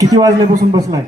किती वाजल्यापासून बसलाय?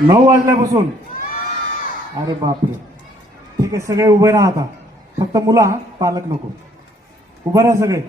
नऊ वाजल्यापासून? अरे बापरे. ठीक आहे सगळे उभे राहा आता. फक्त मुलं हा? पालक नको. उभे राहा सगळे.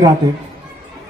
राहते?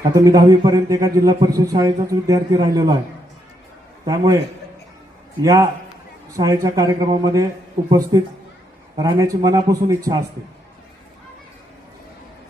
आता मी दहावीपर्यंत एका जिल्हा परिषद शाळेचाच विद्यार्थी राहिलेलो आहे. त्यामुळे या शाळेच्या कार्यक्रमामध्ये उपस्थित राहण्याची मनापासून इच्छा असते.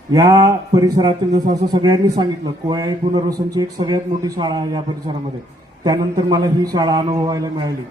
या परिसरातील जसं असं सगळ्यांनी सांगितलं कोयाई पुनर्वसनची एक सगळ्यात मोठी शाळा आहे या परिसरामध्ये. त्यानंतर मला ही शाळा अनुभवायला मिळाली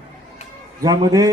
ज्यामध्ये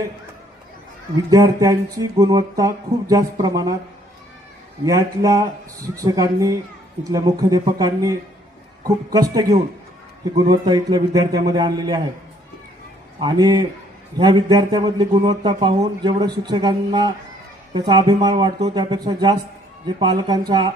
विद्यार्थ्यांची गुणवत्ता खूप जास्त प्रमाणात यातल्या शिक्षकांनी इथल्या मुख्याध्यापकांनी खूप कष्ट घेऊन ही गुणवत्ता इथल्या विद्यार्थ्यांमध्ये आणलेली आहे. आणि ह्या विद्यार्थ्यामधली गुणवत्ता पाहून जेवढं शिक्षकांना त्याचा अभिमान वाटतो त्यापेक्षा जास्त जे पालकांच्या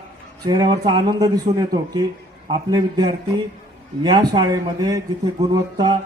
चेहऱ्यावरचा आनंद दिसून येतो की आपले विद्यार्थी या शाळेमध्ये जिथे गुणवत्ता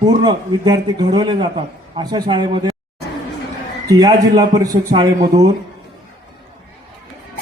पूर्ण विद्यार्थी घडवले जातात अशा शाळेमध्ये की या जिल्हा परिषद शाळेमधून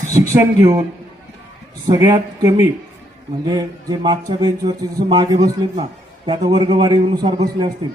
शिक्षण घेऊन सगळ्यात कमी म्हणजे जे मागच्या बेंचवरचे जसं मागे बसलेत ना त्या आता वर्गवारीनुसार बसले असतील.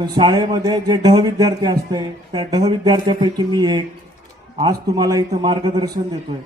तर शाळेमध्ये जे ढ विद्यार्थी असते त्या ढ विद्यार्थ्यापैकी मी एक. आज तुम्हाला इथं मार्गदर्शन देतोय.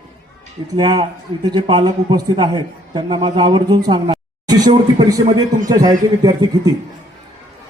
इथल्या इथे जे पालक उपस्थित आहेत त्यांना माझं आवर्जून सांगणार. शिष्यवृत्ती परीक्षेमध्ये तुमच्या शाळेचे विद्यार्थी किती?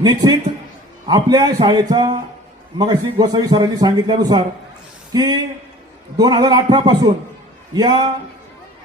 निश्चित आपल्या शाळेचा मग अशी गोसावी सरांनी सांगितल्यानुसार की दोन हजार अठरा पासून या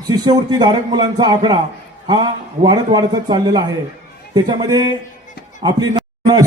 शिष्यवृत्तीधारक मुलांचा आकडा हा वाढत वाढतच चाललेला आहे. त्याच्यामध्ये आपली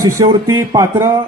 शिष्यवृत्ती पात्र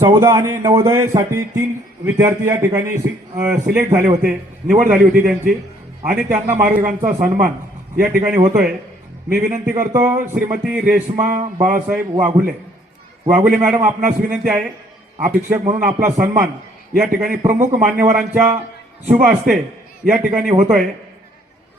चौदा आणि नवोदयसाठी तीन विद्यार्थी या ठिकाणी सिलेक्ट झाले होते. निवड झाली होती त्यांची. आणि त्यांना मार्गांचा सन्मान या ठिकाणी होतोय. मी विनंती करतो श्रीमती रेश्मा बाळासाहेब वाघुले. वाघुले मॅडम आपणास विनंती आहे. आप शिक्षक म्हणून आपला सन्मान या ठिकाणी प्रमुख मान्यवरांच्या शुभ हस्ते या ठिकाणी होतोय.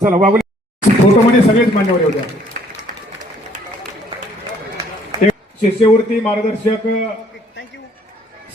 चला वाघुले. फोटोमध्ये सगळेच मान्यवर होत्या शिष्यवृत्ती मार्गदर्शक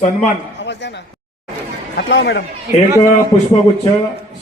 सन्मान. मॅडम. एक पुष्पगुच्छ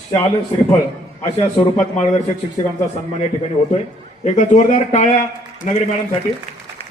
शाल श्रीफळ अशा स्वरूपात मार्गदर्शक शिक्षकांचा सन्मान या ठिकाणी होतोय. एकदा जोरदार टाळ्या नगरी मॅडमसाठी.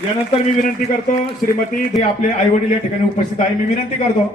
यानंतर मी विनंती करतो श्रीमती जे आपले आई वडील या ठिकाणी उपस्थित आहे मी विनंती करतो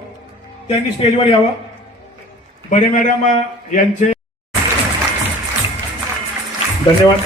त्यांनी स्टेजवर यावं. बडे मॅडम यांचे धन्यवाद.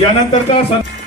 यानंतरचा सन्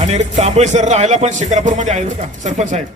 आणि तांबळे सर राहायला पण शिक्रापूरमध्ये आहे का? सरपंच साहेब.